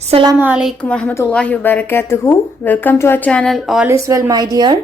அஸ்லாம் வலைக்கம் வரமத்துல்லாஹி வபரகாத்துஹு welcome to our channel all is well my dear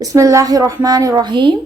இஸ்மில்லாஹி ரஹ்மான் ரஹீம்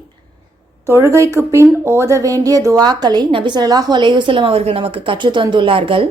தொழுகைக்கு பின் ஓத வேண்டிய துவாக்களை நபி சொல்லாஹு அலைஹி அவர்கள் நமக்கு கற்று தந்துள்ளார்கள்.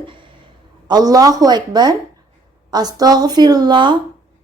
அல்லாஹு அக்பர். அஸ்தஃபிருல்லா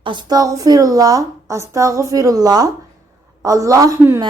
அஸ்தஃபிருல்லா அஸ்தஃபிருல்லா அல்லாஹும்ம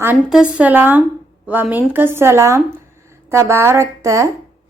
அன்தசலாம் வ மின்கசலாம் தபாரக்த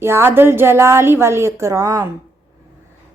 யாதுல் ஜலாலி வல் இக்ராம்.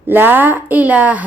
லா இலாஹ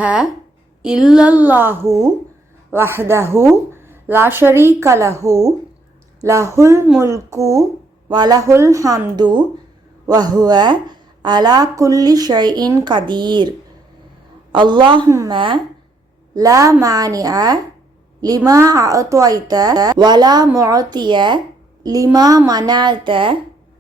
இல்லல்லாஹு வஹ்தஹு லா ஷரீக லஹு. லஹுல் முல்கு வலஹுல் ஹம்து வஹுவ அலா குல்லி ஷைஇன் கதீர். அல்லாஹும்ம லா மானிய லிமா அஅத்வைத வலா முஅத்திய லிமா மனஅத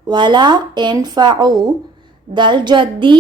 வலா என்ஃபஉ தல் ஜத்தி